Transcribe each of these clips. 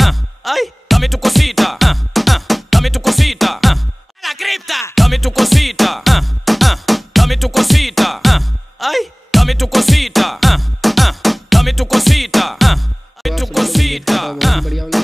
uh, tu cosita, tu cosita, uh, uh, dammi tu cosita, ah, ah, uh, ah, la cripta, dammi tu cosita, uh, uh, dammi tu cosita, uh, ai, dammi tu cosita, uh, uh, dammi tu cosita, uh, dammi tu cosita, uh,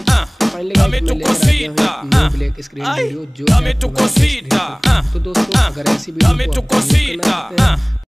uh, dame tu cosita, ah, ay, dame tu cosita, ah, तो दोस्तों tu cosita,